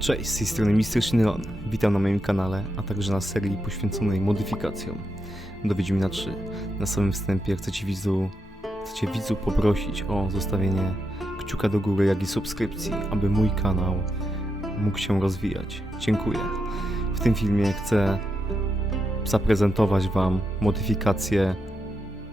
Cześć, z tej strony Mistyczny Ron. Witam na moim kanale, a także na serii poświęconej modyfikacjom do Wiedźmina 3. Na samym wstępie chcę Ci widzu, chcę Cię widzu poprosić o zostawienie kciuka do góry, jak i subskrypcji, aby mój kanał mógł się rozwijać. Dziękuję. W tym filmie chcę zaprezentować Wam modyfikację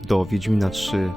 do Wiedźmina 3.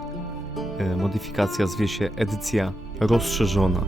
E, Modyfikacja zwie się edycja rozszerzona.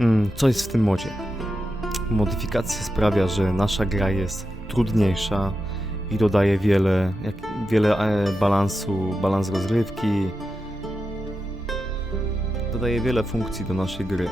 Mm, Co jest w tym modzie? Modyfikacja sprawia, że nasza gra jest trudniejsza i dodaje wiele, jak, wiele e, balansu, balans rozrywki. Dodaje wiele funkcji do naszej gry.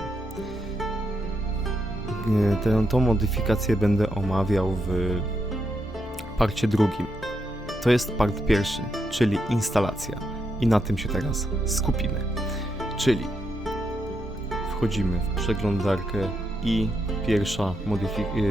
E, Tę, modyfikację będę omawiał w parcie drugim. To jest part pierwszy, czyli instalacja. I na tym się teraz skupimy. Czyli wchodzimy w przeglądarkę i pierwsza modyfikacja.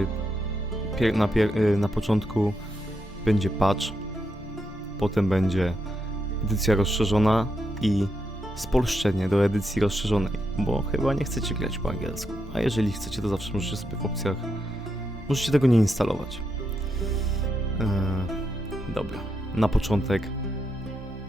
Pier na, pier y, na początku będzie patch, potem będzie edycja rozszerzona i spolszczenie do edycji rozszerzonej, bo chyba nie chcecie grać po angielsku. A jeżeli chcecie, to zawsze możecie sobie w opcjach. Możecie tego nie instalować. Yy, dobra. Na początek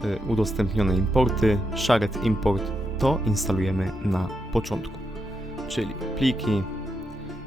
yy, udostępnione importy, shared import to instalujemy na początku. Czyli pliki.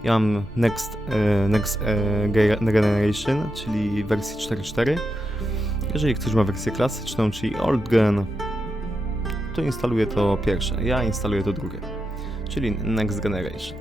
Ja mam Next, e, next e, Ge- Generation, czyli wersję 4.4. Jeżeli ktoś ma wersję klasyczną, czyli Old Gen, to instaluje to pierwsze. Ja instaluję to drugie, czyli Next Generation.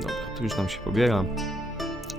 Dobra, tu już nam się pobiera.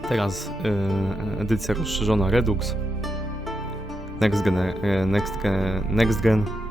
Teraz e, edycja rozszerzona Redux. Next Gen, next, next gen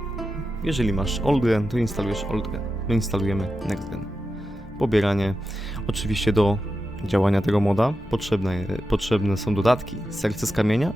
jeżeli masz Old Gen, to instalujesz Old Gen. My instalujemy Next Gen. Pobieranie. Oczywiście do działania tego moda potrzebne, potrzebne są dodatki Serce z kamienia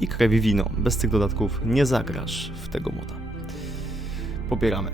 i Krewi wino. Bez tych dodatków nie zagrasz w tego moda. Pobieramy.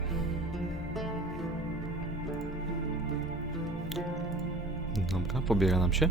Dobra, pobiera nam się.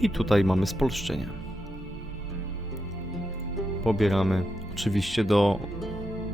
I tutaj mamy spolszczenie. Pobieramy oczywiście do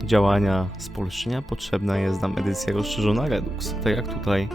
działania spolszczenia potrzebna jest nam edycja rozszerzona Redux. Tak jak tutaj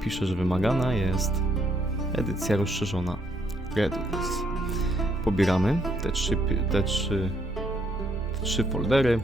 pisze, że wymagana jest edycja rozszerzona Redux. Pobieramy te trzy, te trzy, te trzy foldery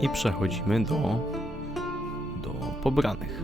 i przechodzimy do, do pobranych.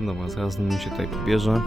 Dobra, zaraz mi się tutaj pobierze.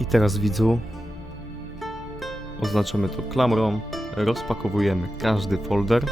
I teraz widzu Oznaczamy to klamrą, rozpakowujemy każdy folder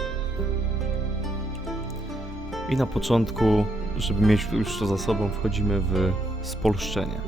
i na początku, żeby mieć już to za sobą, wchodzimy w spolszczenie.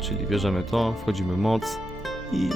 Czyli bierzemy to, wchodzimy moc i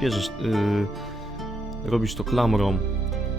bierzesz, yy, robisz to klamrą,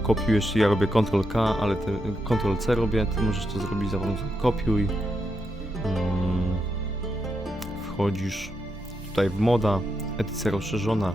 kopiujesz, ja robię Ctrl K, ale Ctrl C robię, ty możesz to zrobić za pomocą kopiuj. Mm, wchodzisz tutaj w moda, edycja rozszerzona,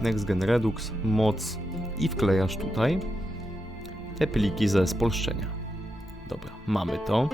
Next Gen Redux, moc i wklejasz tutaj te pliki ze spolszczenia. Dobra, mamy to.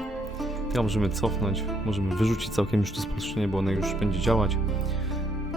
Teraz możemy cofnąć, możemy wyrzucić całkiem już to spolszczenie, bo ono już będzie działać.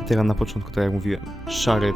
I teraz na początku, tak jak mówiłem, shared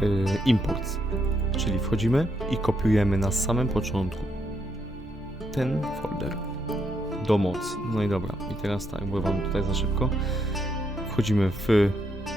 yy, imports, czyli wchodzimy i kopiujemy na samym początku ten folder do moc. No i dobra, i teraz tak, bo wam tutaj za szybko. Wchodzimy w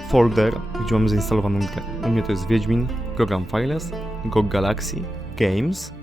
folder, gdzie mamy zainstalowaną grę. U mnie to jest Wiedźmin, Program Files, GOG Galaxy, Games,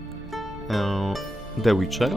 e, The Witcher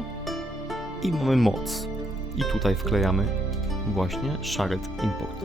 i mamy moc. I tutaj wklejamy właśnie Shared Import.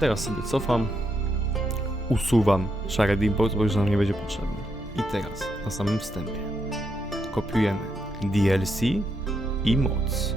Teraz sobie cofam, usuwam Shared Import, bo już nam nie będzie potrzebny. I teraz na samym wstępie kopiujemy DLC i moc.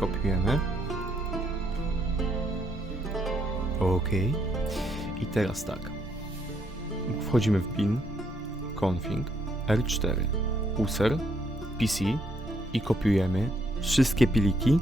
Kopiujemy. OK. I teraz tak. Wchodzimy w bin, config, R4, user, PC i kopiujemy wszystkie pliki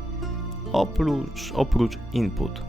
oprócz, oprócz input.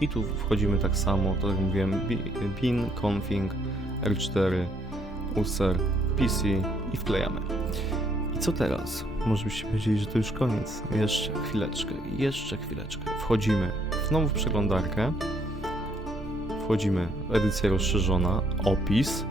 I tu wchodzimy tak samo, tak jak mówiłem, bi- bin, config, R4, user, PC i wklejamy. I co teraz? Może byście powiedzieli, że to już koniec. Jeszcze chwileczkę, jeszcze chwileczkę. Wchodzimy w przeglądarkę. Wchodzimy w edycję rozszerzona, opis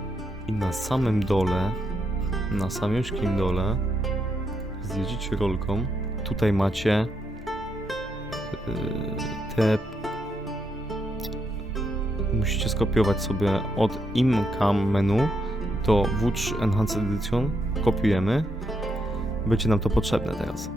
I na samym dole, na samiuszkim dole, zjedziecie rolką. Tutaj macie yy, te. Musicie skopiować sobie od ImCam menu do W3 Enhanced Edition. Kopiujemy. Będzie nam to potrzebne teraz.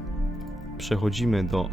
Przechodzimy do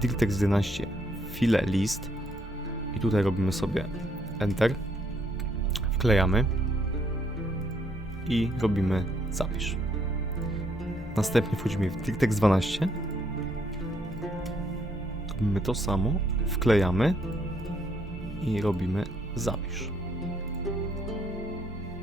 DirectX 11 File List i tutaj robimy sobie Enter. Wklejamy i robimy zapisz. Następnie wchodzimy w DirectX 12. Robimy to samo, wklejamy i robimy zapisz.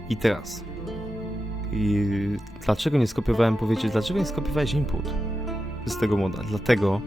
I teraz. I dlaczego nie skopiowałem, powiecie, dlaczego nie skopiowałeś input z tego moda? Dlatego,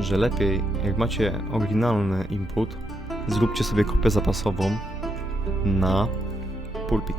że lepiej, jak macie oryginalny input, zróbcie sobie kopię zapasową na pulpit.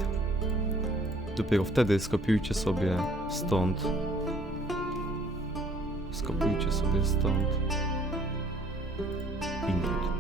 Dopiero wtedy skopiujcie sobie stąd. Skopiujcie sobie stąd input.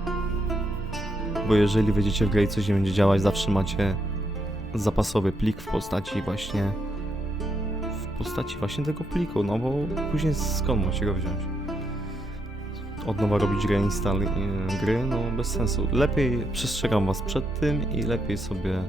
Bo jeżeli wejdziecie w grę i coś nie będzie działać, zawsze macie zapasowy plik w postaci właśnie w postaci właśnie tego pliku, no bo później skąd macie go wziąć? Od nowa robić reinstall y, gry, no bez sensu. Lepiej przestrzegam was przed tym i lepiej sobie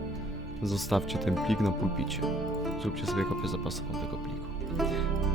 zostawcie ten plik na pulpicie. Zróbcie sobie kopię zapasową tego pliku.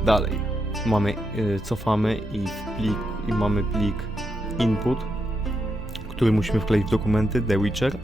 Dalej mamy, y, cofamy i w plik, i mamy plik input, który musimy wkleić w dokumenty The Witcher,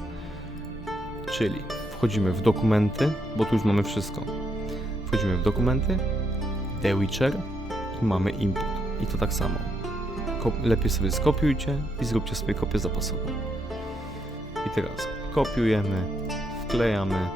czyli wchodzimy w dokumenty, bo tu już mamy wszystko. Wchodzimy w dokumenty, The Witcher i mamy input. I to tak samo. Lepiej sobie skopiujcie i zróbcie sobie kopię zapasową. I teraz kopiujemy, wklejamy.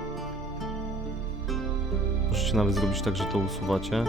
Możecie nawet zrobić tak, że to usuwacie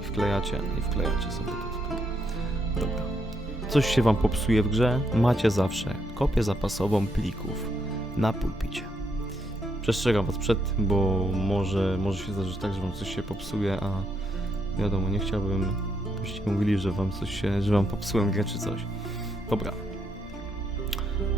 i wklejacie i wklejacie sobie to. Dobra. Coś się wam popsuje w grze, macie zawsze kopię zapasową plików na pulpicie. Przestrzegam was przed bo może, może się zdarzyć tak, że wam coś się popsuje, a wiadomo, nie chciałbym, byście mówili, że wam coś się, że wam popsułem grę czy coś. Dobra.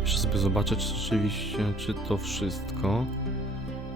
Jeszcze sobie zobaczę, czy rzeczywiście, czy to wszystko.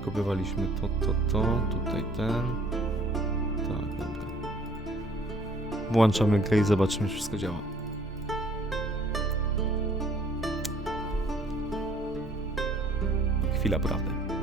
Kopiowaliśmy to, to, to, tutaj ten. Tak, dobra. Włączamy grę i zobaczymy, czy wszystko działa. Chwila prawdy.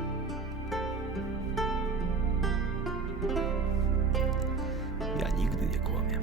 Nie kłamię.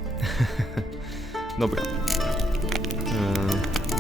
Dobra. Eee,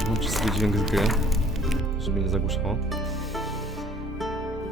włączę sobie dźwięk z gry, żeby nie zagłuszało.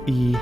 I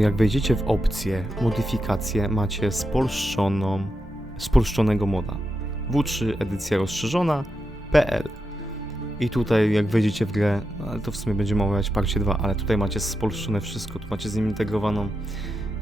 jak wejdziecie w opcję modyfikacje, macie spolszczoną, spolszczonego moda. W3 edycja rozszerzona PL. I tutaj jak wejdziecie w grę, to w sumie będzie omawiać parcie 2, ale tutaj macie spolszczone wszystko, tu macie zintegrowaną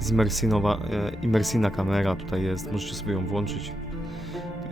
e, imersyjna kamera tutaj jest, możecie sobie ją włączyć.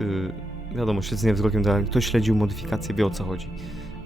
Yy, wiadomo, śledzenie wzrokiem, jak ktoś śledził modyfikację, wie o co chodzi.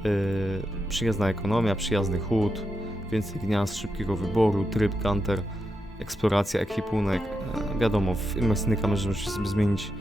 Yy, przyjazna ekonomia, przyjazny chód, więcej gniazd, szybkiego wyboru, tryb, counter, eksploracja, ekwipunek. E, wiadomo, w imersyjnej kamerze możecie sobie zmienić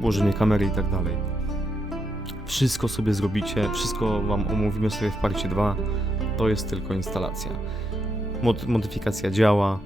ułożenie kamery i tak dalej. Wszystko sobie zrobicie, wszystko wam omówimy sobie w parcie 2. To jest tylko instalacja. Mod modyfikacja działa.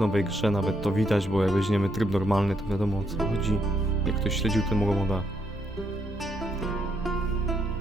Nowej grze nawet to widać, bo jak weźmiemy tryb normalny, to wiadomo o co chodzi. Jak ktoś śledził ten moda.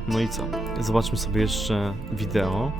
No i co? Zobaczmy sobie jeszcze wideo.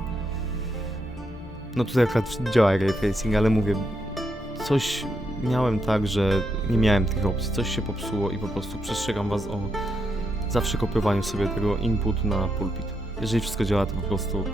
No tutaj akurat działa ray tracing, ale mówię, coś miałem tak, że nie miałem tych opcji, coś się popsuło i po prostu przestrzegam was o zawsze kopiowaniu sobie tego input na pulpit. Jeżeli wszystko działa, to po prostu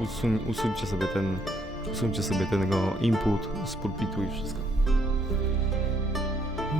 usuń, usuńcie sobie ten usuńcie sobie tego input z pulpitu i wszystko.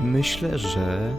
Myślę, że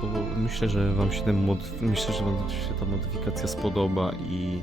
to myślę, że wam się ten mod, myślę, że wam się ta modyfikacja spodoba i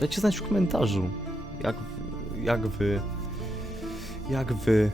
dajcie znać w komentarzu, jak, jak wy jak wy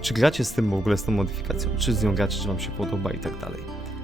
czy gracie z tym w ogóle, z tą modyfikacją, czy z nią gracie, czy wam się podoba i tak dalej.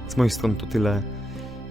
Z mojej strony to tyle.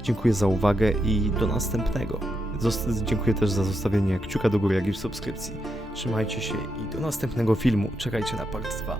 Dziękuję za uwagę i do następnego. Zost- dziękuję też za zostawienie kciuka do góry, jak i subskrypcji. Trzymajcie się i do następnego filmu. Czekajcie na part 2.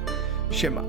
Siema.